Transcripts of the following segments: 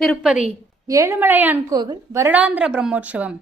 திருப்பதி ஏழுமலையான் கோவில் வருடாந்திர பிரம்மோற்சவம்.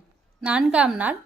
நான்காம் நாள்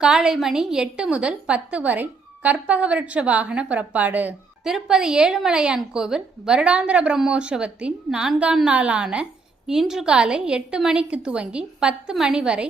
காலை மணி எட்டு முதல் பத்து வரை கற்பக விருட்ச வாகன புறப்பாடு. திருப்பதி ஏழுமலையான் கோவில் வருடாந்திர பிரம்மோற்சவத்தின் நான்காம் நாளான இன்று காலை எட்டு மணிக்கு துவங்கி பத்து மணி வரை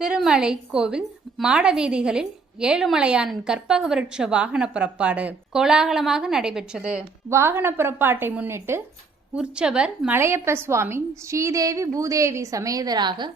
திருமலை கோவில் மாட வீதிகளில் ஏழுமலையானின் கற்பக விருட்ச வாகன புறப்பாடு கோலாகலமாக நடைபெற்றது. வாகன புறப்பாட்டை முன்னிட்டு உற்சவர் மலையப்ப சுவாமி ஸ்ரீதேவி பூதேவி சமேதராக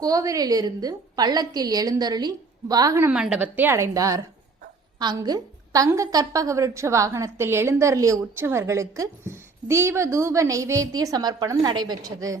கோவிலிலிருந்து பல்லக்கில் எழுந்தருளி வாகன மண்டபத்தை அடைந்தார். அங்கு தங்க கற்பக விருட்ச வாகனத்தில் எழுந்தருளிய உற்சவர்களுக்கு தீப தூப நைவேத்திய சமர்ப்பணம் நடைபெற்றது.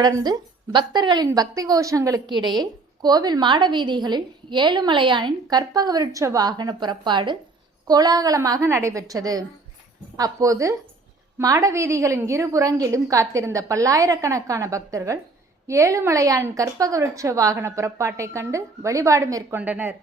தொடர்ந்து பக்தர்களின் பக்தி கோஷங்களுக்கு இடையே கோவில் மாட வீதிகளில் ஏழுமலையானின் கற்பக விருட்ச வாகன புறப்பாடு கோலாகலமாக நடைபெற்றது. அப்போது மாட வீதிகளின் இருபுறங்கிலும் காத்திருந்த பல்லாயிரக்கணக்கான பக்தர்கள் ஏழுமலையானின் கற்பக விருட்ச வாகன புறப்பாட்டை கண்டு வழிபாடு மேற்கொண்டனர்.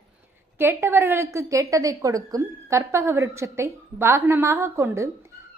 கேட்டவர்களுக்கு கேட்டதை கொடுக்கும் கற்பக விருட்சத்தை வாகனமாக கொண்டு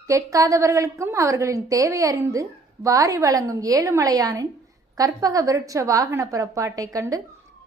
கேட்காதவர்களுக்கும் அவர்களின் தேவை அறிந்து வாரி வழங்கும் ஏழுமலையானின் கற்பக விருட்ச வாகன புறப்பாட்டை கண்டு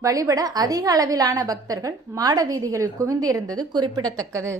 வழிபட அதிக அளவிலான பக்தர்கள் மாட வீதிகளில் குவிந்திருந்தது குறிப்பிடத்தக்கது.